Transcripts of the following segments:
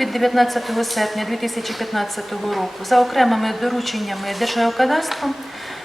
від 19 серпня 2015 року за окремими дорученнями Держгеокадастром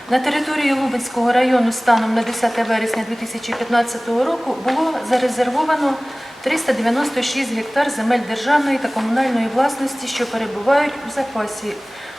на території Лубенського району станом на 10 вересня 2015 року було зарезервовано 396 гектар земель державної та комунальної власності, що перебувають у запасі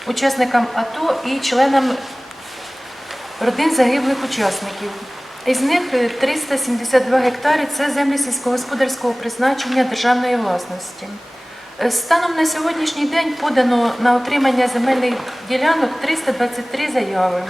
учасникам АТО і членам родин загиблих учасників. Із них е, 372 гектари це землі сільськогосподарського призначення державної власності. Е, Станом на сьогоднішній день подано на отримання земельних ділянок 323 заяви.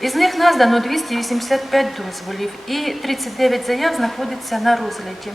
Із них надано 285 дозволів і 39 заяв знаходяться на розгляді.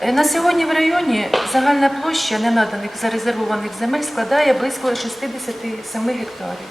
Е, На сьогодні в районі загальна площа ненаданих зарезервованих земель складає близько 67 гектарів.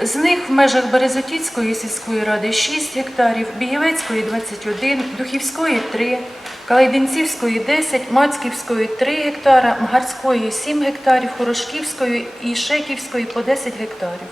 З них в межах Березотіцької сільської ради 6 гектарів, Бієвецької 21, Духівської 3, Калайдинцівської 10, Мацьківської 3 гектара, Мгарської 7 гектарів, Хорошківської і Шеківської по 10 гектарів.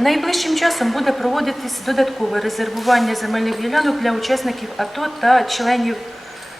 Найближчим часом буде проводитись додаткове резервування земельних ділянок для учасників АТО та членів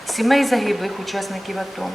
сімей загиблих учасників АТО.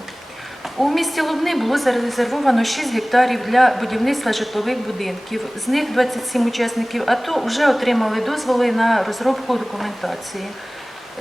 У місті Лубни було зарезервовано 6 гектарів для будівництва житлових будинків. З них 27 учасників АТО вже отримали дозволи на розробку документації.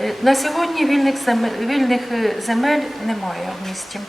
Е, На сьогодні вільних земель, вільних е, земель немає в місті.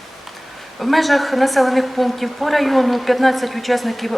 В межах населених пунктів по району 15 учасників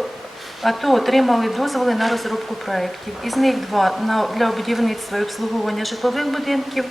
АТО отримали дозволи на розробку проєктів. Із них два для будівництва і обслуговування житлових будинків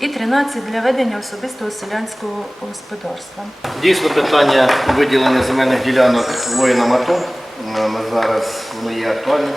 і 13 для ведення особистого селянського господарства. Дійсно, питання виділення земельних ділянок воїнам АТО е, зараз воно є актуальним.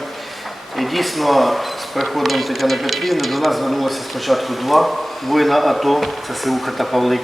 І дійсно, приходом Тетяни Петрівни до нас звернулося спочатку два воїна АТО, це Сивуха та Павлик,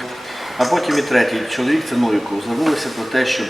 а потім і третій чоловік, це Новіков. Звернулися про те, що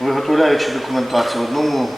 виготовляючи документацію одному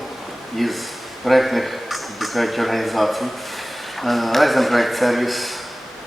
із проєктних організацій, Райзенпроект Сервіс,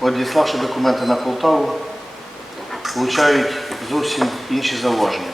одіславши документи на Полтаву, получають зовсім інші зауваження.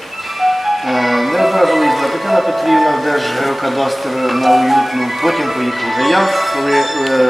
Е, Неодноразово їздила Тетяна Петрівна в Держгеокадастр на уютну, потім поїхав я, коли е,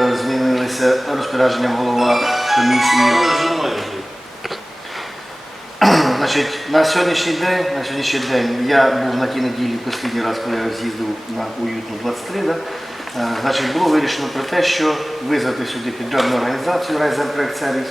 розпорядженням голова комісії. Значить, на сьогоднішній день, на сьогоднішній день я був на тій неділі останній раз, коли я з'їздив на уютну 23, да? Е, значить, було вирішено про те, що визвати сюди підрядну організацію Райзенпроект Сервіс.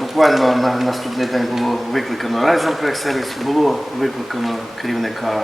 Буквально на наступний день було викликано Райзенпроект Сервіс, було викликано керівника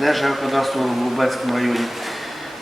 Держгеокадастру в Лубенському районі.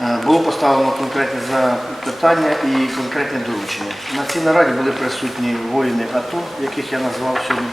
Е, Було поставлено конкретні запитання і конкретні доручення. На цій нараді були присутні воїни АТО, яких я назвав сьогодні.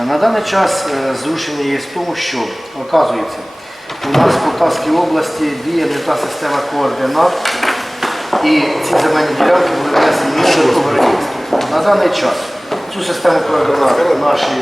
Е, На даний час е, зрушення є в тому, що, оказується, у нас в Полтавській області діє не та система координат, і ці земельні ділянки були внесені іншого реєстру. На даний час цю систему координат наші,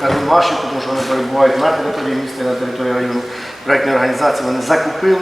кажу наші, тому що вони перебувають на території міста на території району проєктної організації, вони закупили.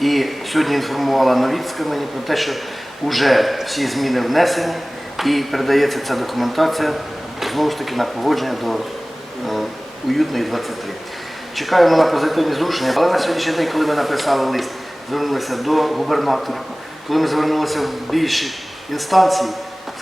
І сьогодні інформувала Новіцька мені про те, що вже всі зміни внесені і передається ця документація знову ж таки на погодження до е, уютної 23. Чекаємо на позитивні зрушення, але на сьогоднішній день, коли ми написали лист, звернулися до губернатора, коли ми звернулися в більші інстанції,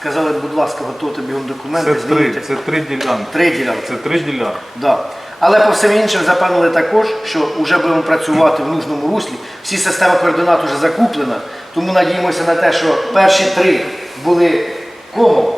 сказали, будь ласка, готуйте бігом документи, Це три, це три ділянки. три ділянки. Це три ділянки. Да. Але по всім іншим запевнили також, що вже будемо працювати в нужному руслі. Всі системи координат вже закуплена, тому надіємося на те, що перші три були комом,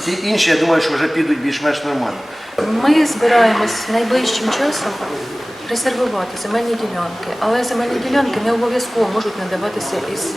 всі інші, я думаю, що вже підуть більш-менш нормально. Ми збираємось найближчим часом резервувати земельні ділянки, але земельні ділянки не обов'язково можуть надаватися із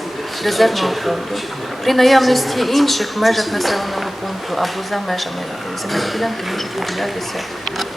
резервного фонду. При наявності інших в межах населеного пункту або за межами земельні ділянки можуть виділятися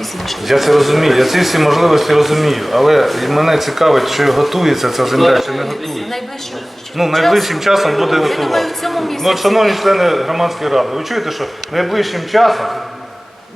із інших. Я це розумію, я ці всі можливості розумію, але мене цікавить, чи готується ця земля, чи не готується. Найближчим Ну, найближчим часом буде Я думаю, готувати. в цьому місяці. Ну, от, шановні члени громадської ради, ви чуєте, що найближчим часом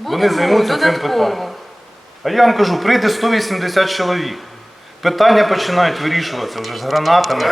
вони Будемо займуться цим додатково. питанням. А я вам кажу, прийде 180 чоловік. Питання починають вирішуватися вже з гранатами.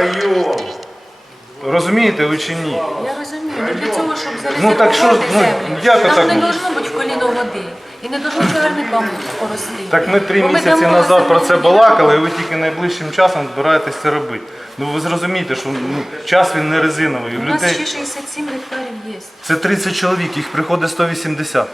Розумієте ви чи ні? Я розумію, ну для цього, щоб Ну, так що ж, зарезервувати ну, землю, як там отак не должно бути в коліно води. І не должно чагарникам порости. Так ми три Бо місяці дамо назад про це балакали, і ви тільки найближчим часом збираєтесь це робити. Ну ви зрозумієте, що ну, час він не резиновий. У У нас ще 67 гектарів є. це 30 чоловік, їх приходить 180.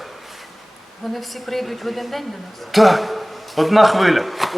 Вони всі прийдуть в один день до нас? Так, одна хвиля.